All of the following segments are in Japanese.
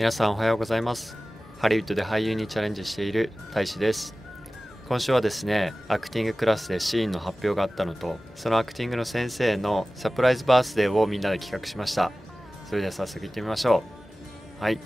皆さんおはようございます。ハリウッドで俳優にチャレンジしている大志です。今週はですねアクティングクラスでシーンの発表があったのとそのアクティングの先生のサプライズバースデーをみんなで企画しました。それでは早速行ってみましょう。はい。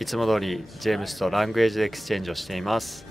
いつも通りジェームスと language exchange をしています。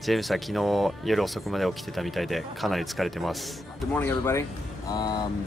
ジェームスは昨日夜遅くまで起きてたみたいでかなり疲れてます。Good morning, everybody. Um,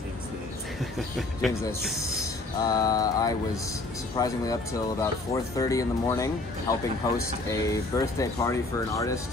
James this. Uh, I was surprisingly up till about 4:30 in the morning, helping host a birthday party for an artist.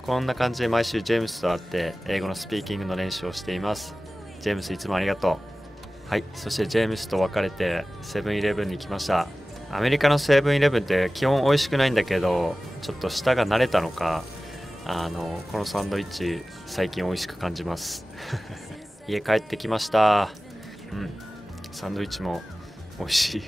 こんな感じで毎週ジェームスと会って英語のスピーキングの練習をしています。ジェームスいつもありがとう。はいそしてジェームスと別れてセブンイレブンに来ました。アメリカのセブンイレブンって基本美味しくないんだけどちょっと舌が慣れたのかあのこのサンドイッチ最近美味しく感じます。家帰ってきました。うんサンドイッチも美味しい。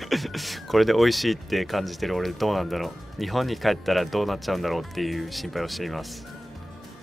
これで美味しいって感じてる俺どうなんだろう。日本に帰ったらどうなっちゃうんだろうっていう心配をしています。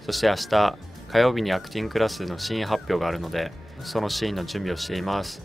そして明日火曜日にアクティングクラスのシーン発表があるのでそのシーンの準備をしています。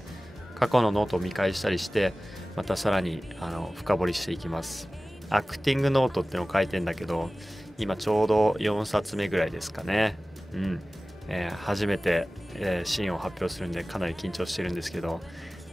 過去のノートを見返したりしてまたさらにあの深掘りしていきます。アクティングノートってのを書いてんだけど今ちょうど4冊目ぐらいですかね。うん、えー初めて、えーシーンを発表するんでかなり緊張してるんですけど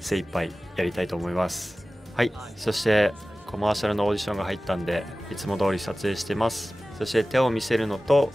精一杯やりたいと思います。はい。そしてコマーシャルのオーディションが入ったんでいつも通り撮影してます。そして手を見せるのと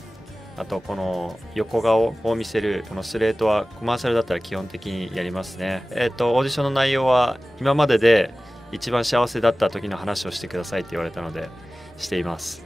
あとこの横顔を見せるこのスレートはコマーシャルだったら基本的にやりますね。えっ、とオーディションの内容は今までで一番幸せだった時の話をしてくださいって言われたのでしています。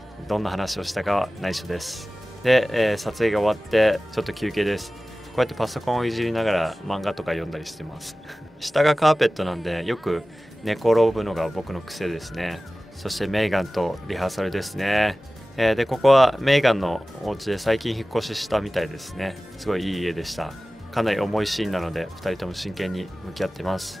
どんな話をしたかは内緒です。で、えー撮影が終わってちょっと休憩です。こうやってパソコンをいじりながら漫画とか読んだりしてます。下がカーペットなんでよく寝転ぶのが僕の癖ですね。そしてメーガンとリハーサルですね、えーでここはメーガンのお家で最近引っ越ししたみたいですね。すごいいい家でした。かなり重いシーンなので2人とも真剣に向き合ってます。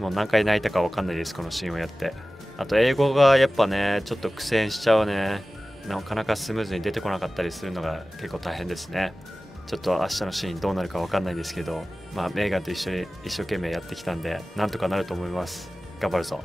もう何回泣いたか分かんないですこのシーンをやって。あと英語がやっぱねちょっと苦戦しちゃうね。なかなかスムーズに出てこなかったりするのが結構大変ですね。ちょっと明日のシーンどうなるか分かんないですけどまあメーガンと一緒に一生懸命やってきたんでなんとかなると思います。頑張るぞ。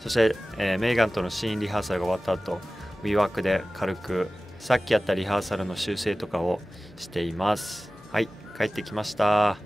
そして、えーメーガンとのシーンリハーサルが終わった後 WeWork で軽くさっきやったリハーサルの修正とかをしています。はい帰ってきました。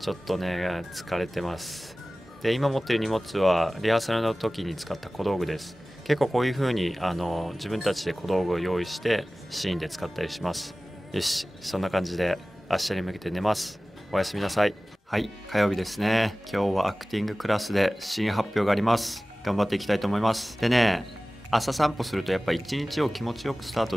ちょっとね疲れてます。で今持ってる荷物はリハーサルの時に使った小道具です。結構こういう風にあの自分たちで小道具を用意してシーンで使ったりします。よしそんな感じで明日に向けて寝ます。おやすみなさい。はい火曜日ですね。今日はアクティングクラスでシーン発表があります。頑張っていきたいと思います。でね朝散歩するとやっぱ一日を気持ちよくスタート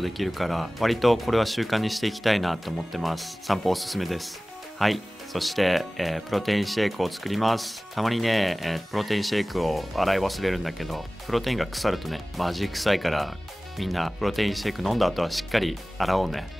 できるから割とこれは習慣にしていきたいなと思ってます。散歩おすすめです。はい。そして、えープロテインシェイクを作ります。たまにね、えープロテインシェイクを洗い忘れるんだけどプロテインが腐るとねマジ臭いからみんなプロテインシェイク飲んだ後はしっかり洗おうね。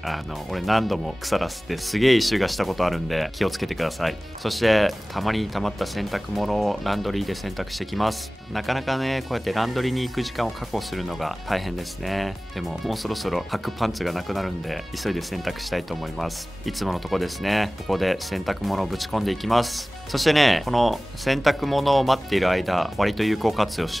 あの俺何度も腐らせてすげえ異臭がしたことあるんで気をつけてください。そしてたまりにたまった洗濯物をランドリーで洗濯してきます。なかなかねこうやってランドリーに行く時間を確保するのが大変ですね。でももうそろそろ履くパンツがなくなるんで急いで洗濯したいと思います。いつものとこですね。ここで洗濯物をぶち込んでいきます。そしてねこの洗濯物を待っている間割と有効活用し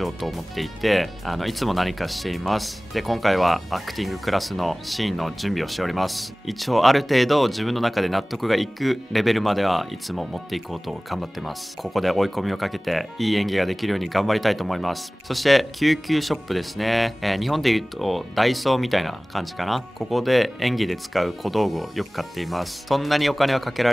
ようと思っていてあのいつも何かしています。で今回はアクティングクラスのシーンの準備をしております。一応ある程度自分の中で納得がいくレベルまではいつも持っていこうと頑張ってます。ここで追い込みをかけていい演技ができるように頑張りたいと思います。そして救急ショップですね、えー日本でいうとダイソーみたいな感じかな。ここで演技で使う小道具をよく買っています。そんなにお金はかけら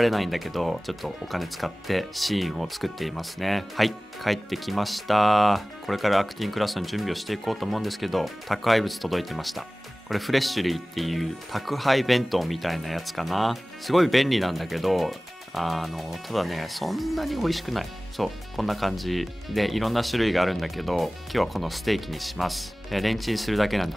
れないんだけどちょっとお金使ってシーンを作っていますね。はい帰ってきました。これからアクティングクラスの準備をしていこうと思うんですけど宅配物届いてました。これフレッシュリーっていう宅配弁当みたいなやつかな。すごい便利なんだけどあのただねそんなに美味しくない。そうこんな感じでいろんな種類があるんだけど今日はこのステーキにします。レンチンするだけなんで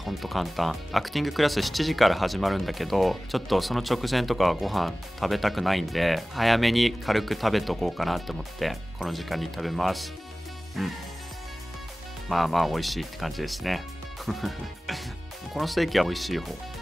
ほんと簡単。アクティングクラス7時から始まるんだけどちょっとその直前とかはご飯食べたくないんで早めに軽く食べとこうかなと思ってこの時間に食べます。うん。まあまあ美味しいって感じですね。このステーキは美味しい方。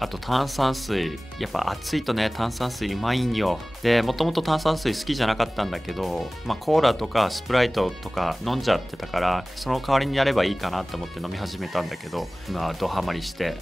あと炭酸水やっぱ暑いとね炭酸水うまいんよ。でもともと炭酸水好きじゃなかったんだけど、まあ、コーラとかスプライトとか飲んじゃってたからその代わりにやればいいかなと思って飲み始めたんだけど今ドハマりして、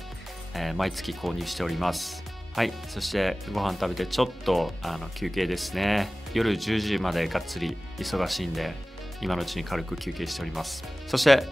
えー、毎月購入しております。はいそしてご飯食べてちょっとあの休憩ですね。夜10時までがっつり忙しいんで今のうちに軽く休憩しております。そして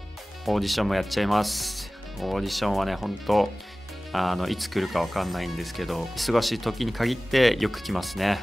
オーディションもやっちゃいます。オーディションはね本当あのいつ来るか分かんないんですけど忙しい時に限ってよく来ますね。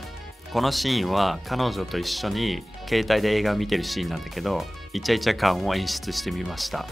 このシーンは彼女と一緒に携帯で映画を見てるシーンなんだけどイチャイチャ感を演出してみました。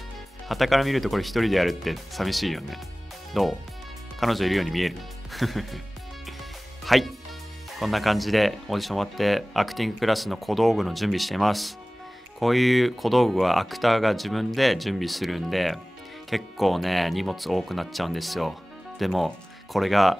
旗から見るとこれ一人でやるって寂しいよね。どう？彼女いるように見える？はい。こんな感じでオーディション終わってアクティングクラスの小道具の準備しています。こういう小道具はアクターが自分で準備するんで結構ね荷物多くなっちゃうんですよ。でもこれが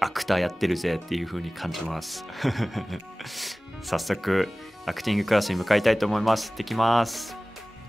アクターやってるぜっていう風に感じます。早速アクティングクラスに向かいたいと思います。行ってきます。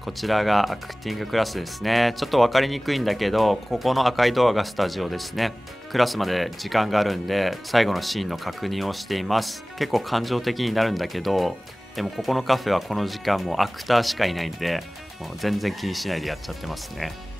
こちらがアクティングクラスですね。ちょっと分かりにくいんだけどここの赤いドアがスタジオですね。クラスまで時間があるんで最後のシーンの確認をしています。結構感情的になるんだけどでもここのカフェはこの時間もアクターしかいないんでもう全然気にしないでやっちゃってますね。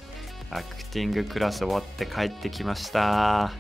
アクティングクラス終わって帰ってきました。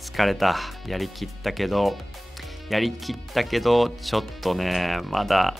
疲れた。やりきったけど。やりきったけどちょっとねまだ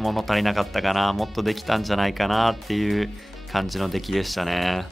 物足りなかったかな。もっとできたんじゃないかなっていう感じの出来でしたね。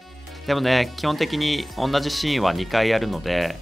でもね基本的に同じシーンは2回やるので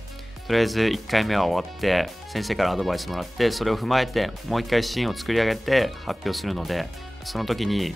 とりあえず1回目は終わって先生からアドバイスもらってそれを踏まえてもう1回シーンを作り上げて発表するのでその時に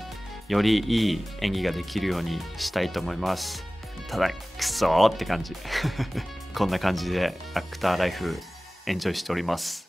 よりいい演技ができるようにしたいと思います。ただクソって感じ。こんな感じでアクターライフエンジョイしております。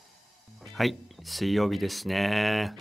はい水曜日ですね。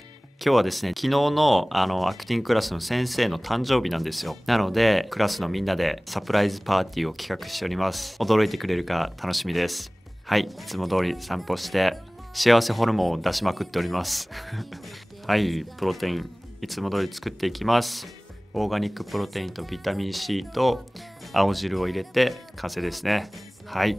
今日はですね昨日のあのアクティングクラスの先生の誕生日なんですよ。なのでクラスのみんなでサプライズパーティーを企画しております。驚いてくれるか楽しみです。はいいつも通り散歩して幸せホルモンを出しまくっております。はいプロテイン。いつも通り作っていきます。オーガニックプロテインとビタミン C と青汁を入れて完成ですね。はい。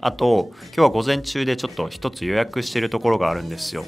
あと今日は午前中でちょっと一つ予約しているところがあるんですよ。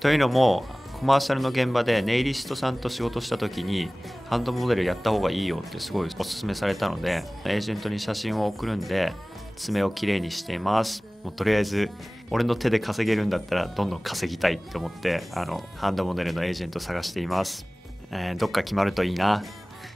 というのもコマーシャルの現場でネイリストさんと仕事した時にハンドモデルやった方がいいよってすごいおすすめされたのでエージェントに写真を送るんで爪をきれいにしています。もうとりあえず俺の手で稼げるんだったらどんどん稼ぎたいって思ってあのハンドモデルのエージェント探しています、えー、どっか決まるといいな。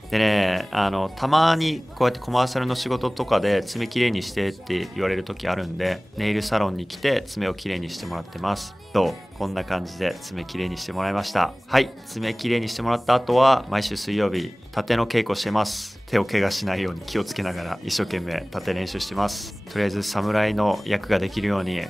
でねあのたまにこうやってコマーシャルの仕事とかで爪きれいにしてって言われる時あるんでネイルサロンに来て爪をきれいにしてもらってます。とこんな感じで爪きれいにしてもらいました。はい。爪きれいにしてもらった後は毎週水曜日縦の稽古してます。手を怪我しないように気をつけながら一生懸命縦練習してます。とりあえず侍の役ができるように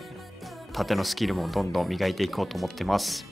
縦のスキルもどんどん磨いていこうと思ってます。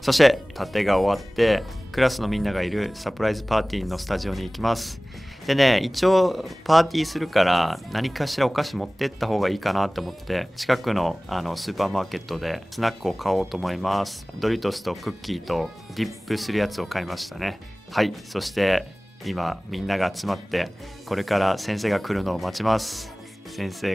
そして縦が終わってクラスのみんながいるサプライズパーティーのスタジオに行きます。でね一応パーティーするから何かしらお菓子持ってった方がいいかなと思って近くのあのスーパーマーケットでスナックを買おうと思います。ドリトスとクッキーとディップするやつを買いましたね。はいそして今みんなが集まってこれから先生が来るのを待ちます。先生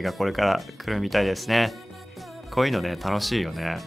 がこれから来るみたいですね。こういうのね楽しいよね。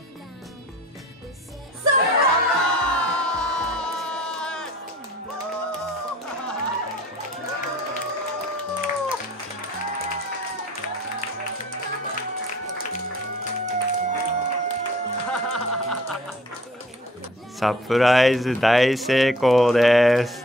サプライズ大成功です。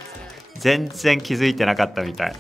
全然気づいてなかったみたい。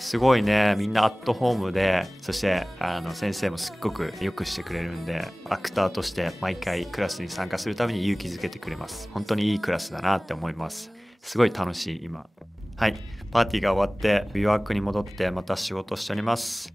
すごいねみんなアットホームでそしてあの先生もすっごくよくしてくれるんでアクターとして毎回クラスに参加するために勇気づけてくれます。本当にいいクラスだなって思います。すごい楽しい今。はい。パーティーが終わってビワークに戻ってまた仕事しております。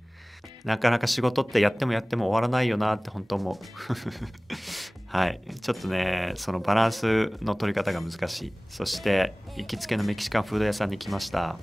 なかなか仕事ってやってもやっても終わらないよなって本当思う。はい。ちょっとねそのバランスの取り方が難しい。そして行きつけのメキシカンフード屋さんに来ました。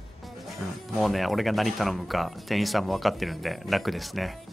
うん、もうね俺が何頼むか店員さんも分かってるんで楽ですね。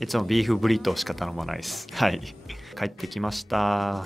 いつもビーフブリトーしか頼まないです。はい。帰ってきました。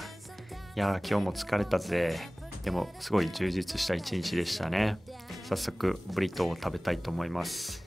いや今日も疲れたぜ。でもすごい充実した一日でしたね。早速ブリトーを食べたいと思います。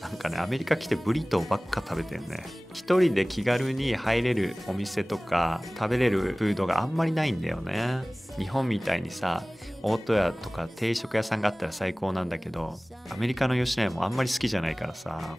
なんかねアメリカ来てブリトーばっか食べてるね。一人で気軽に入れるお店とか食べれるフードがあんまりないんだよね。日本みたいにさ大戸屋とか定食屋さんがあったら最高なんだけどアメリカの吉野家もあんまり好きじゃないからさ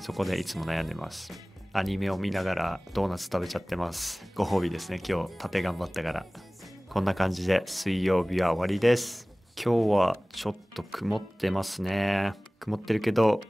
そこでいつも悩んでます。アニメを見ながらドーナツ食べちゃってます。ご褒美ですね。今日縦頑張ったから。こんな感じで水曜日は終わりです。今日はちょっと曇ってますね。曇ってるけど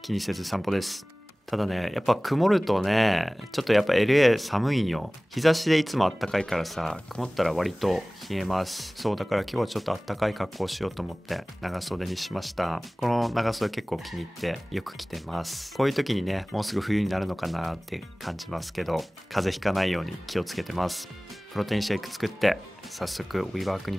気にせず散歩です。ただねやっぱ曇るとねちょっとやっぱ LA 寒いんよ。日差しでいつもあったかいからさ曇ったら割と冷えます。そうだから今日はちょっとあったかい格好をしようと思って長袖にしました。この長袖結構気に入ってよく着てます。こういう時にねもうすぐ冬になるのかなって感じますけど風邪ひかないように気をつけてます。プロテインシェイク作って早速ウィーワークに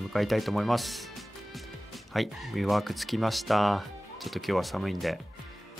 向かいたいと思います。はいウィーワーク着きました。ちょっと今日は寒いんで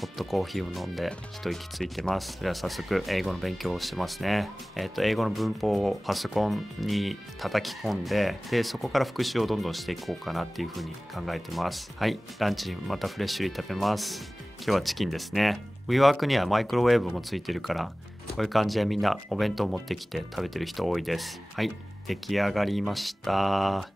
ホットコーヒーを飲んで一息ついてます。では早速英語の勉強をしてますね。えっ、と英語の文法をパソコンに叩き込んで、でそこから復習をどんどんしていこうかなっていうふうに考えてます。はい、ランチにまたフレッシュに食べます。今日はチキンですね。ウィワークにはマイクロウェーブもついてるから、こういう感じでみんなお弁当持ってきて食べてる人多いです。はい、出来上がりました。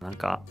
なんか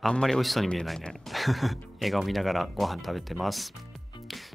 あんまり美味しそうに見えないね。映画を見ながらご飯食べてます。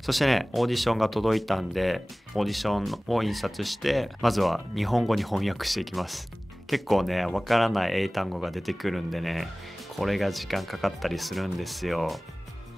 そしてね、オーディションが届いたんで、オーディションを印刷して、まずは日本語に翻訳していきます。結構ね、わからない英単語が出てくるんでね、これが時間かかったりするんですよ。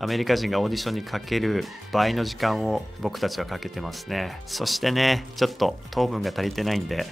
アメリカ人がオーディションにかける倍の時間を僕たちはかけてますね。そしてね、ちょっと糖分が足りてないんで、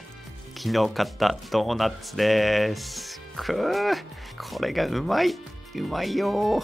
昨日買ったドーナツです。くーこれがうまいうまいよ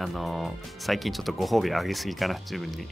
あの最近ちょっとご褒美あげすぎかな自分に。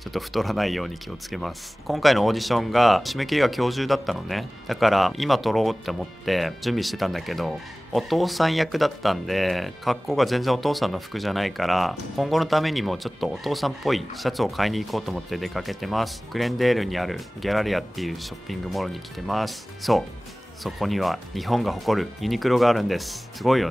ちょっと太らないように気をつけます。今回のオーディションが締め切りが今日中だったのね。だから今撮ろうって思って準備してたんだけどお父さん役だったんで格好が全然お父さんの服じゃないから今後のためにもちょっとお父さんっぽいシャツを買いに行こうと思って出かけてます。グレンデールにあるギャラリアっていうショッピングモールに来てます。そう。そこには日本が誇るユニクロがあるんです。すごいよ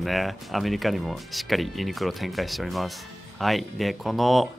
ね。アメリカにもしっかりユニクロ展開しております。はい。でこの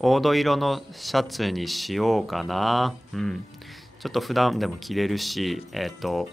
黄土色のシャツにしようかな。うん。ちょっと普段でも着れるしえっ、と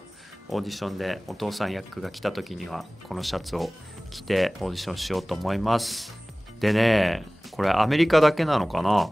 オーディションでお父さん役が来た時にはこのシャツを着てオーディションしようと思います。でねこれアメリカだけなのかな。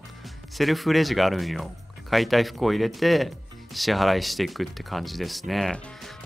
セルフレジがあるんよ。買いたい服を入れて支払いしていくって感じですね。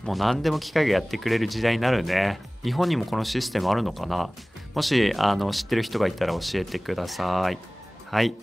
もう何でも機械がやってくれる時代になるね。日本にもこのシステムあるのかな？もしあの知ってる人がいたら教えてください。はい。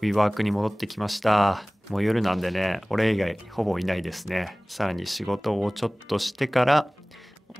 ウィワークに戻ってきました。もう夜なんでね俺以外ほぼいないですね。さらに仕事をちょっとしてから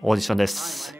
オーディションです。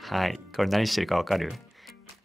はい。これ何してるかわかる？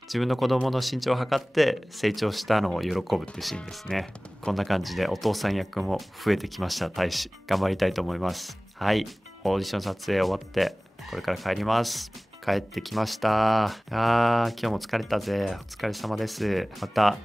自分の子供の身長を測って成長したのを喜ぶってシーンですね。こんな感じでお父さん役も増えてきました。大使頑張りたいと思います。はい。オーディション撮影終わってこれから帰ります。帰ってきました。あー今日も疲れたぜ。お疲れ様です。また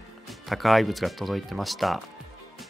宅配物が届いてました。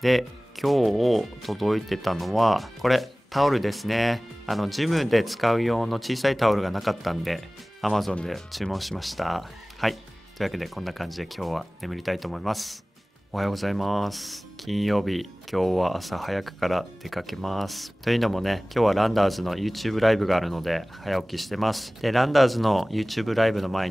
で今日届いてたのはこれタオルですね。あのジムで使う用の小さいタオルがなかったんで Amazon で注文しました。はい。というわけでこんな感じで今日は眠りたいと思います。おはようございます。金曜日今日は朝早くから出かけます。というのもね今日はランダーズの YouTube ライブがあるので早起きしてます。でランダーズの YouTube ライブの前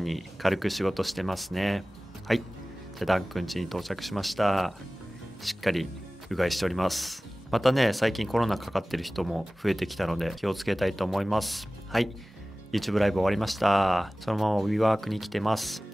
に軽く仕事してますね。はい。じゃあダン君家に到着しました。しっかりうがいしております。またね最近コロナかかってる人も増えてきたので気をつけたいと思います。はい。YouTube ライブ終わりました。そのまま WeWork に来てます。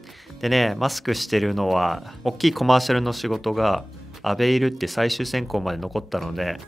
でねマスクしてるのは大きいコマーシャルの仕事がアベイルって最終選考まで残ったので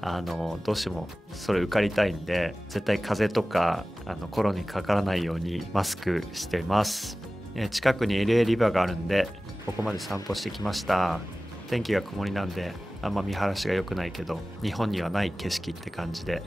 あのどうしてもそれ受かりたいんで絶対風邪とかあのコロにかからないようにマスクしてます。え近くに LA リバーがあるんでここまで散歩してきました。天気が曇りなんであんま見晴らしが良くないけど日本にはない景色って感じで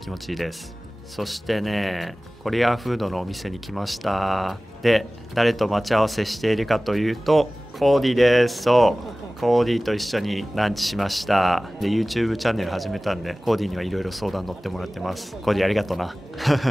気持ちいいです。そしてねコリアフードのお店に来ました。で誰と待ち合わせしているかというとコーディです。そうコーディと一緒にランチしました。で YouTube チャンネル始めたんでコーディにはいろいろ相談乗ってもらってます。コーディありがとうな。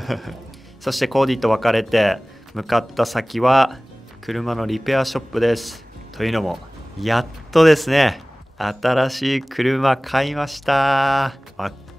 そしてコーディと別れて向かった先は車のリペアショップです。というのもやっとですね。新しい車買いました。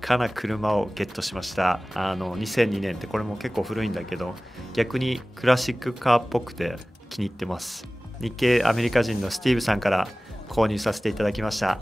かな車をゲットしました。あの2002年ってこれも結構古いんだけど逆にクラシックカーっぽくて気に入ってます。日系アメリカ人のスティーブさんから購入させていただきました。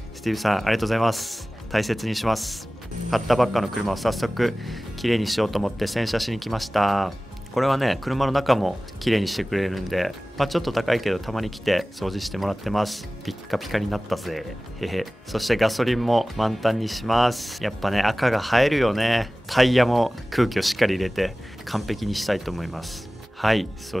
スティーブさんありがとうございます。大切にします。買ったばっかの車を早速きれいにしようと思って洗車しに来ました。これはね車の中も綺麗にしてくれるんで、まあ、ちょっと高いけどたまに来て掃除してもらってます。ピッカピカになったぜ。へへ。そしてガソリンも満タンにします。やっぱね赤が映えるよね。タイヤも空気をしっかり入れて完璧にしたいと思います。はい。そ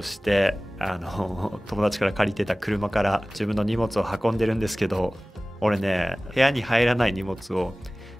してあの友達から借りてた車から自分の荷物を運んでるんですけど俺ね部屋に入らない荷物を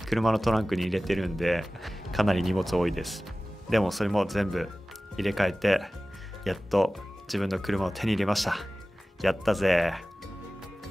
車のトランクに入れてるんでかなり荷物多いです。でもそれも全部入れ替えてやっと自分の車を手に入れました。やったぜ。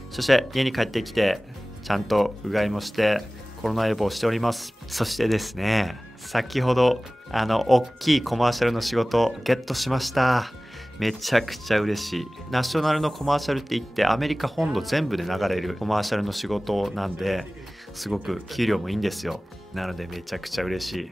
そして家に帰ってきてちゃんとうがいもしてコロナ予防しております。そしてですね先ほどあの大きいコマーシャルの仕事ゲットしました。めちゃくちゃ嬉しい。ナショナルのコマーシャルって言ってアメリカ本土全部で流れるコマーシャルの仕事なんですごく給料もいいんですよ。なのでめちゃくちゃ嬉しい。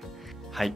はい。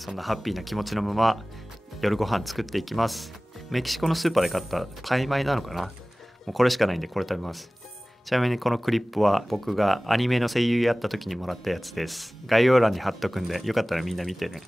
そんなハッピーな気持ちのまま夜ご飯作っていきます。メキシコのスーパーで買ったタイ米なのかな？もうこれしかないんでこれ食べます。ちなみにこのクリップは僕がアニメの声優やった時にもらったやつです。概要欄に貼っとくんでよかったらみんな見てね。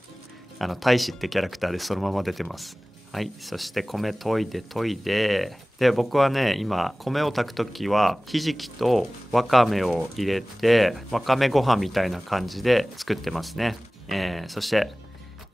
あの大使ってキャラクターでそのまま出てます。はいそして米研いで研いで。で僕はね今米を炊く時はひじきとわかめを入れてわかめご飯みたいな感じで作ってますね、えー、そして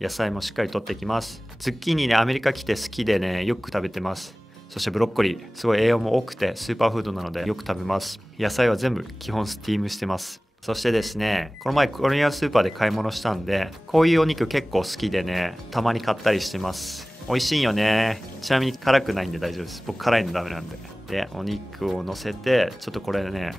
野菜もしっかりとっていきます。ズッキーニねアメリカ来て好きでねよく食べてます。そしてブロッコリーすごい栄養も多くてスーパーフードなのでよく食べます。野菜は全部基本スティームしてます。そしてですねこの前コリアンスーパーで買い物したんでこういうお肉結構好きでねたまに買ったりしてます。美味しいよね。ちなみに辛くないんで大丈夫です。僕辛いのダメなんで。でお肉を乗せてちょっとこれね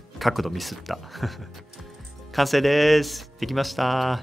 角度ミスった。完成です。できました。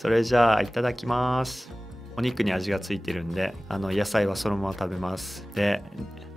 それじゃあいただきます。お肉に味がついてるんであの野菜はそのまま食べます。で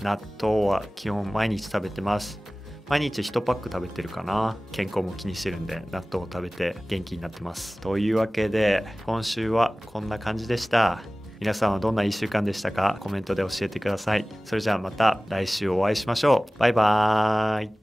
納豆は基本毎日食べてます。毎日1パック食べてるかな。健康も気にしてるんで納豆を食べて元気になってます。というわけで今週はこんな感じでした。皆さんはどんな1週間でしたか？コメントで教えてください。それじゃあまた来週お会いしましょう。バイバーイ。